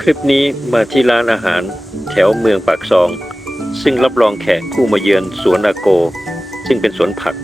คลิปนี้มาที่ร้านอาหารแถวเมืองปากซอง ซึ่งรับรองแขกผู้มาเยือนสวนอาโก ซึ่งเป็นสวนผัก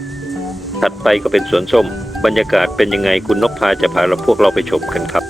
ถัดไปก็เป็นสวนส้ม บรรยากาศเป็นยังไงคุณนพพาจะพาเราพวกเราไปชมกันครับ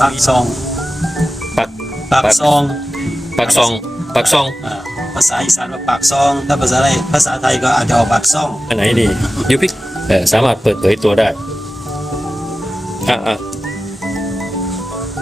ปากซองปากปากซองปากซองปากซองอ่าภาษาอีสานว่าปากซอง ถ้าภาษาไทยภาษาไทยก็อาจจะเอาปากซอง อันไหนดียูพิกเออสามารถเปิดเผยตัวได้อะอะ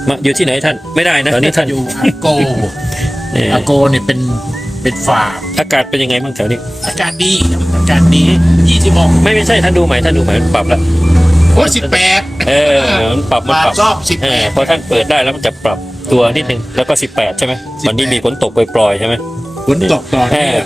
มาอยู่ที่ไหนท่านไม่ได้นะตอนนี้ท่านอยู่อาโกเอ่ออาโกเนี่ยเป็นเป็นฟาร์มอากาศเป็นยังไงบ้างแถวนี้อากาศดีครับอากาศดียี่สิบหกไม่ไม่ใช่ท่านดูใหม่ท่านดูใหม่มันปรับแล้วโอ้สิบแปดเออมันปรับมันมาปรับชอบสิบเอแปอดพอท่านเปิดได้แล้วมันจะปรับตัวนิดนึงแล้วก็18ใช่ไหม18วันนี้มีฝนตกปล่อยๆใช่ไหมฝนตกตอนเอนี้อ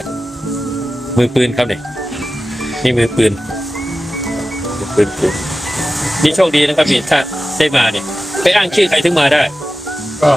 มือปืนครับเนี่ยนี่มือปืนมือปืนปืนนี่โชคดีนะครับพี่ถ้าได้มาเนี่ย ไปอ้างชื่อใครถึงมาได้ ก็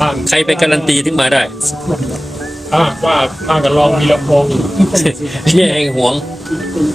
อ้างใครไปการันตีถึงมาได้ อ้างว่าอ้างกับรองวีรพงศ์เนี่ยเองหวง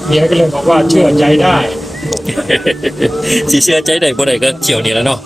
เมียก็เลยบอกว่าเชื่อใจได้ สีเชื่อใจได้บ่ได้ก็เฉียวนี่แล้วเนาะ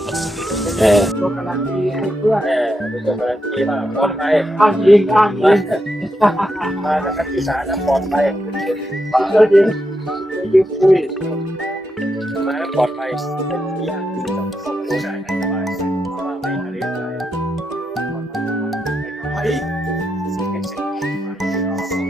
เออตัวการันตีให้เพื่อนเออเป็นตัวการันตีว่าปลอดภัยอ้างอิงอ้างอิงมาจากนักศึกษานะปลอดภัยเจอจริงยืมคุยมาปลอดภัยเป็นที่อ้างอิง ก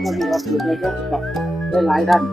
็มีความสุขในยกกับได้หลายท่าน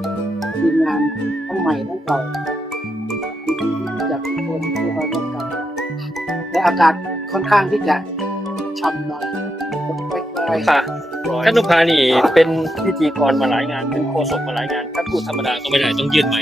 ทีมงานทั้งใหม่ทั้งเก่าที่จักทุกคนที่มาร่วมกันและอากาศค่อนข้างที่จะช่ำหน่อยล่อยๆค่ะท่านนุพานี่เป็นพิธีกรมาหลายงานเป็นโฆษกมาหลายงานถ้าพูดธรรมดาก็ไม่ได้ต้องยื่นไม้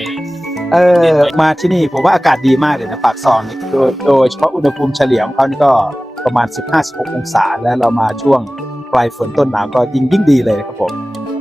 เออมาที่นี่ผมว่าอากาศดีมากเลยนะปากซองนี่โดยโดยเฉพาะอุณหภูมิเฉลี่ยของเขานี่ก็ประมาณ 15-16 องศา แล้วเรามาช่วงปลายฝนต้นหนาวก็ยิ่งยิ่งดีเลยนะครับผม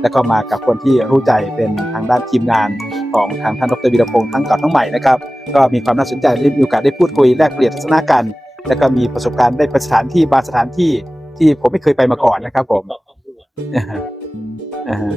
แล้วก็มากับคนที่รู้ใจเป็นทางด้านทีมงานของทางท่านดรวีรพงษ์ทั้งเก่าทั้งใหม่นะครับ ก็มีความน่าสนใจได้มีโอกาสได้พูดคุยแลกเปลี่ยนทัศนะกันแล้วก็มีประสบการณ์ได้ไปสถานที่บางสถานที่ที่ผมไม่เคยไปมาก่อนนะครับ ผมอ่าฮะอ่าฮะ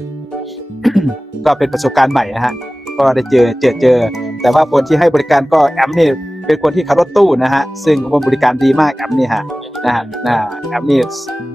ก็เป็นประสบการณ์ใหม่นะฮะ ก็ได้เจอเจอเจอ แต่ว่าคนที่ให้บริการก็แอมนี่เป็นคนที่ขับรถตู้นะฮะซึ่งบริการดีมากแอมนี่ฮะนะฮะนะแอมนี่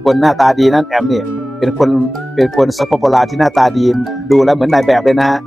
คนหน้าตาดีนั่นแอมนี่เป็นคนเป็นคนสปปลาที่หน้าตาดีดูแล้วเหมือนนายแบบเลยนะฮะ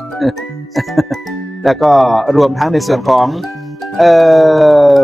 แล้วก็รวมทั้งในส่วนของ เออ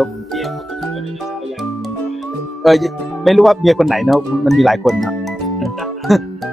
เออไม่รู้ว่าเมียคนไหนเนอะมันมีหลายคนเนะ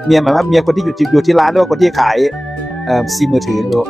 เมียหมายว่าเมียคนที่อยู่อยู่ที่ร้านหรือว่าคนที่ขายเอ่อซิมมือถือรู้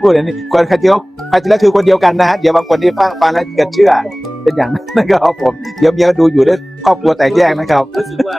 พูดอย่างนี้คนใครที่เขาใครที่แล้วคือคนเดียวกันนะฮะเดี๋ยวบางคนที่ฟังฟังแล้วเกิดเชื่อ เป็นอย่างนั้นนะครับผมเดี๋ยวเมียดูอยู่ด้วยครอบครัวแตกแยกนะครับ รู้สึกว่า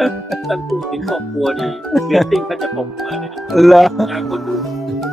ท่านพูดถึงครอบครัวนี่เรตติ้งเขาจะตกมาเลยนะเหรอ จากคนดู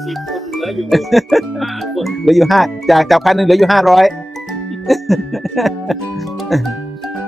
สิบคนเหลืออยู่ห้าคน เหลืออยู่ห้าจากจากพันหนึ่งเหลืออยู่ห้าร้อย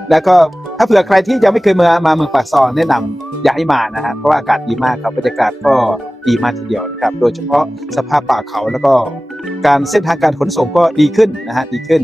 แล้วก็ถ้าเผื่อใครที่ยังไม่เคยมามาเมืองปากซองแนะนำอยากให้มานะฮะเพราะว่าอากาศดีมากครับบรรยากาศก็ดีมากทีเดียวนะครับ โดยเฉพาะสภาพป่าเขาแล้วก็การเส้นทางการขนส่งก็ดีขึ้นนะฮะดีขึ้น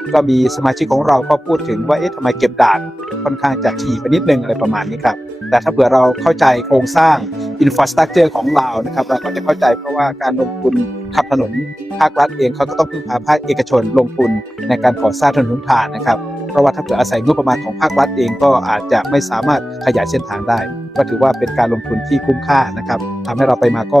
ก็มีสมาชิกของเราก็พูดถึงว่าเอ๊ะทำไมเก็บด่านค่อนข้างจะถี่ไปนิดนึงอะไรประมาณนี้ครับแต่ถ้าเผื่อเราเข้าใจโครงสร้าง อินฟ a สตรักเจอร์ของเรานะครับเราก็จะเข้าใจเพราะว่าการลงทุนขับถนนภาครัฐเองเขาก็ต้องพึ่งพาภาคเอกชนลงทุนในการก่อสร้างถนนทางนะครับเพราะว่าถ้าเผื่ออาศัยงบประมาณของภาครัฐเองก็อาจจะไม่สามารถขยายเส้นทางได้ ก็ถือว่าเป็นการลงทุนที่คุ้มค่านะครับทำให้เราไปมาก็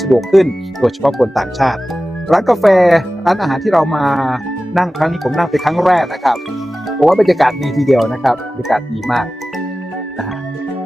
สะดวกขึ้น โดยเฉพาะคนต่างชาติ ร้านกาแฟร้านอาหารที่เรามานั่งครั้งนี้ผมนั่งเป็นครั้งแรกนะครับผมว่าบรรยากาศดีทีเดียวนะครับบรรยากาศดีมากนะฮะ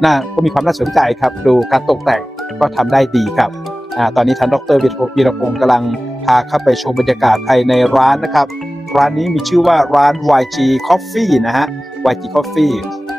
น่าก็มีความน่าสนใจครับ ดูการตกแต่ง ก็ทำได้ดีครับอ่าตอนนี้ท่านดรวีรพงศ์กำลังพาเข้าไปชมบรรยากาศภายในร้านนะครับ ร้านนี้มีชื่อว่าร้าน YG Coffee นะฮะ YG Coffee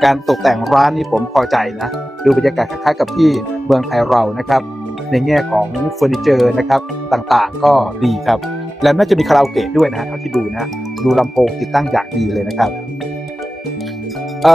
การตกแต่งร้านนี่ผมพอใจนะ ดูบรรยากาศคล้ายๆกับที่เมืองไทยเรานะครับ ในแง่ของเฟอร์นิเจอร์นะครับต่างๆก็ดีครับ แล้วน่าจะมีคาราโอเกะด้วยนะฮะเท่าที่ดูนะ ดูลำโพงติดตั้งอย่างดีเลยนะครับ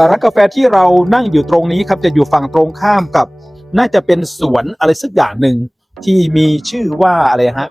ร้านกาแฟที่เรานั่งอยู่ตรงนี้ครับจะอยู่ฝั่งตรงข้ามกับ น่าจะเป็นสวนอะไรสักอย่างหนึ่งที่มีชื่อว่าอะไรฮะ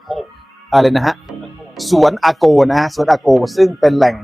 อะไรนะฮะสวนอาโกนะฮะสวนอาโกซึ่งเป็นแหล่ง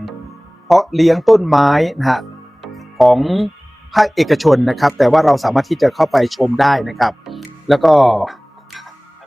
เพาะเลี้ยงต้นไม้นะฮะของภาคเอกชนนะครับ แต่ว่าเราสามารถที่จะเข้าไปชมได้นะครับ แล้วก็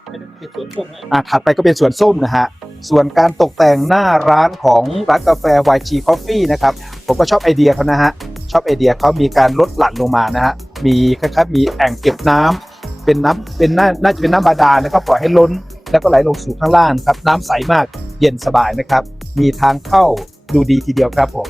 เป็นสวนส้มนะอ่าถัดไปก็เป็นสวนส้มนะฮะส่วนการตกแต่งหน้าร้านของร้านกาแฟ YG Coffee นะครับ ผมก็ชอบไอเดียเขานะฮะ ชอบไอเดียเขามีการลดหลั่นลงมานะฮะ มีคล้ายๆมีแอ่งเก็บน้ำเป็นน้ำเป็นน่าน่าจะเป็นน้ำบาดาลนะครับปล่อยให้ล้น แล้วก็ไหลลงสู่ข้างล่างครับ น้ำใสมากเย็นสบายนะครับ มีทางเข้าดูดีทีเดียวครับผม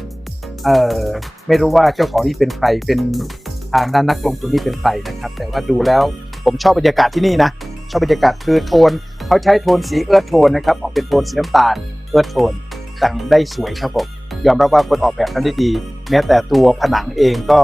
เอ่อไม่รู้ว่าเจ้าของนี่เป็นใครเป็นทางด้านนักลงทุนนี่เป็นใครนะครับ แต่ว่าดูแล้วผมชอบบรรยากาศที่นี่นะชอบบรรยากาศคือโทนเขาใช้โทนสีเอิร์ธโทนนะครับ ออกเป็นโทนสีน้ำตาลเอิร์ธโทนแต่งได้สวยครับผมยอมรับว่าคนออกแบบทำได้ดี แม้แต่ตัวผนังเองก็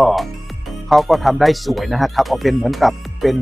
เขาก็ทำได้สวยนะฮะครับออกเป็นเหมือนกับเป็น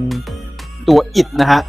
ตัวอิฐนะฮะ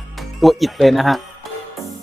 ตัวอิฐเลยนะฮะ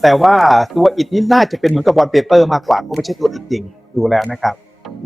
แต่ว่าตัวอิฐนี่น่าจะเป็นเหมือนกับบอลเปเปอร์มากกว่าก็ไม่ใช่ตัวอิฐจริงดูแล้วนะครับ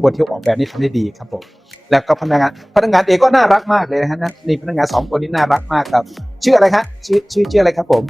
คนที่ออกแบบนี่ทำได้ดีครับผมแล้วก็พนักงานพนักงานเองก็น่ารักมากเลยนะฮะนี่พนักงานสองคนนี้น่ารักมากครับ ชื่ออะไรครับชื่อชื่อชื่ออะไรครับผม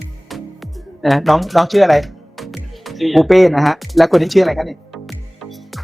นะน้องน้องชื่ออะไรที่ปูเป้นะฮะแล้วคนนี้ชื่ออะไรครับเนี่ย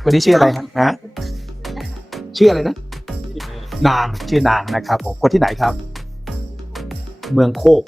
คนนี้ชื่ออะไรครับฮะชื่ออะไรนะ นางชื่อนางนะครับผมคนที่ไหนครับ เมืองโคก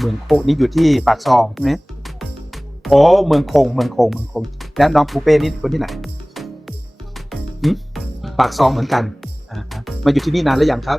เมืองโคกนี่อยู่ที่ปากซองใช่ไหมโอ้เมืองคง เมืองคงเมืองคง แล้วน้องปูเป้นี่คนที่ไหนหึปากซองเหมือนกันอ่าฮะมาอยู่ที่นี่นานแล้วยังครับ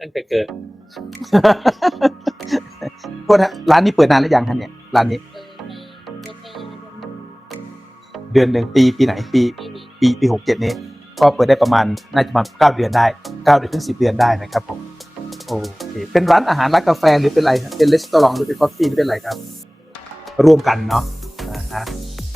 ตั้งแต่เกิดโทษนะร้านนี้เปิดนานแล้วยังฮะเนี่ยร้านนี้ เดือนหนึ่งปีปีไหน ปี ปีปีหกเจ็ดนี้ ก็เปิดได้ประมาณน่าจะประมาณเก้าเดือนได้เก้าเดือนถึงสิบเดือนได้นะครับผมโอเคเป็นร้านอาหารร้านกาแฟหรือเป็นอะไรครับเป็นรีสอร์ทหรือเป็นคอฟฟี่หรือเป็นอะไรครับร่วมกันเนาะอ่าฮะ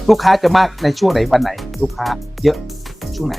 ลูกค้าจะมากในช่วงไหนวันไหน ลูกค้าเยอะช่วงไหน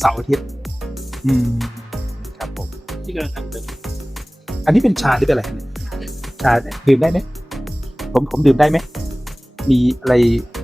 เสาร์อาทิตย์อืมครับผมที่กำลังทำเป็นอันนี้เป็นชาหรือเป็นอะไรเนี่ยชาเนี่ยดื่มได้ไหมผมผมดื่มได้ไหมมีอะไร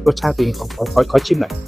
รสชาติตัวเองของขอขอขอชิมหน่อยข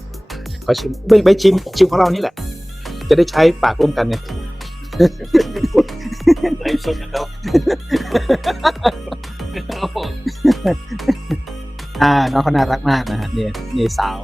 อชิมไม่ไม่ชิมชิมของเรานี่แหละ จะได้ใช้ปากร่วมกันเนี่ยไลฟ์สดนะครับอ่าน้องเขาน่ารักมากนะฮะเนี่ยเนี่ยสาว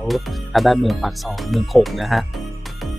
ทางด้านเมืองปากซองเมืองคงนะฮะ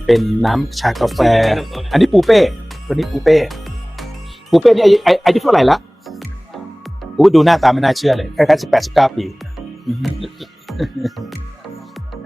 เป็นน้ำชากาแฟ อันนี้ปูเป้คนนี้ปูเป้ปูเป้นี่อายุอายุอายุเท่าไหร่ละอู้ดูหน้าตาไม่น่าเชื่อเลยคล้ายๆสิบแปดสิบเก้าปี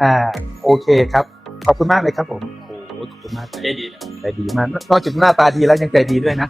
อือฮึอ่าโอเคครับ ขอบคุณมากเลยครับผมโอ้โหขอบคุณมากใจดีนะใจดีมากนอกจากหน้าตาดีแล้วยังใจดีด้วยนะ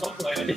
ชอบเลยวันนี้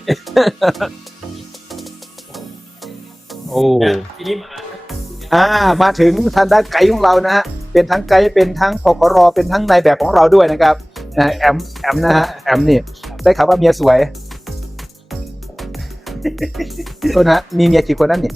โอ้ทีนี้มาอ่ามาถึงทางด้านไกด์ของเรานะฮะเป็นทั้งไกด์เป็นทั้งพกรเป็นทั้งนายแบบของเราด้วยนะครับนะแอมแอมนะฮะแอมนี่ได้ข่าวว่าเมียสวยโทษนะมีเมียกี่คนนั่นเนี่ย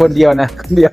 คนเดียวนะคนเดียว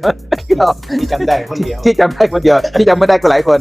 ที่จำได้คนเดียวที่จำได้คนเดียว ที่จำไม่ได้ก็หลายคน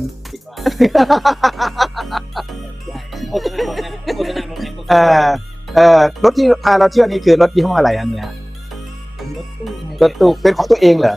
โฆษณาโฆษณาโฆษณาโฆษณาเอ่อเอ่อรถที่พาเราเที่ยวนี่คือรถยี่ห้ออะไรอันเนี้ยรถตู้เป็นของตัวเองเหรอ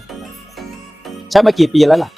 ใช้มากี่ปีแล้วล่ะ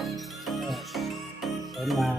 มา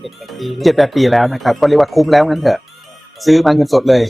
เจ็ดแปดปีเจ็ดแปดปีแล้วนะครับ ก็เรียกว่าคุ้มแล้วงั้นเถอะ ซื้อมาเงินสดเลย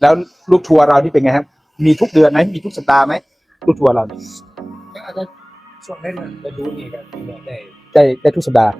แล้วลูกทัวร์เรานี่เป็นไงครับ มีทุกเดือนไหมมีทุกสัปดาห์ไหมลูกทัวร์เราเนี่ยก็อาจจะช่วงนั้นจะดูนี่กันที่เราได้ได้ได้ทุกสัปดาห์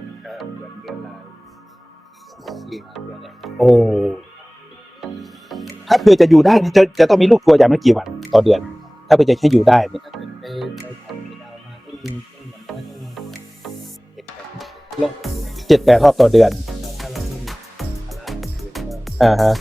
เดือนเดือนละสี่ห้าเดือนเนี่ยโอ้ถ้าเผื่อจะอยู่ได้นี่จะจะต้องมีลูกทัวร์อย่างไม่กี่วันต่อเดือน ถ้าเผื่อจะให้อยู่ได้เนี่ยถ้าเป็นไปไปทำไปดาวมาต้องต้องเหมือนว่าต้องเจ็ดแปดลงเจ็ดแปดรอบต่อเดือนถ้าเราไม่มีภาระอื่นก็อ่าฮะ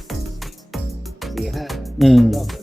สี่ห้าอืม รอบต่อเดือน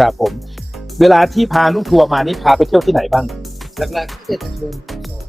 ครับผม เวลาที่พาลูกทัวร์มานี่พาไปเที่ยวที่ไหนบ้างหลักๆก็จะชวนสอง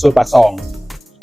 ส่วนปากซอง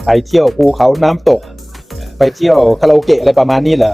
ไปเที่ยวภูเขาน้ำตก ไปเที่ยวคาราโอเกะอะไรประมาณนี้เหรอ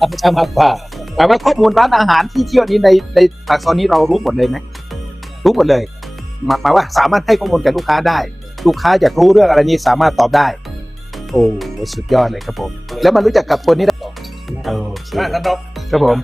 ธรรมชาติมากกว่าแต่ว่าข้อมูลร้านอาหารที่เที่ยวนี้ในในปากซอยนี้เรารู้หมดเลยไหมรู้หมดเลยหมายหมายว่าสามารถให้ข้อมูลแก่ลูกค้าได้ ลูกค้าอยากรู้เรื่องอะไรนี้สามารถตอบได้ โอ้สุดยอดเลยครับผม แล้วมันรู้จักกับคนนี้ได้ โอเคอะท่านดอกครับผม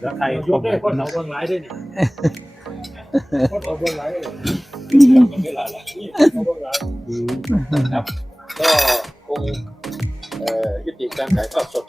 แล้วใครยกได้คนเอาเบื้องหลายด้วยนี่คนเอาเบื้องหลายเลยเอาเบื้องหลายครับ ก็คงเอ่อยุติการถ่ายทอดสด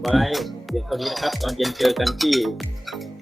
ไว้เพียงเท่านี้นะครับ ตอนเย็นเจอกันที่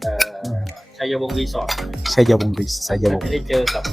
เอ่อชัยวงศ์รีสอร์ทชัยวงศ์ริชัยวงศ์ จะได้เจอกับ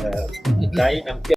เอ่อไกด์นำเที่ยว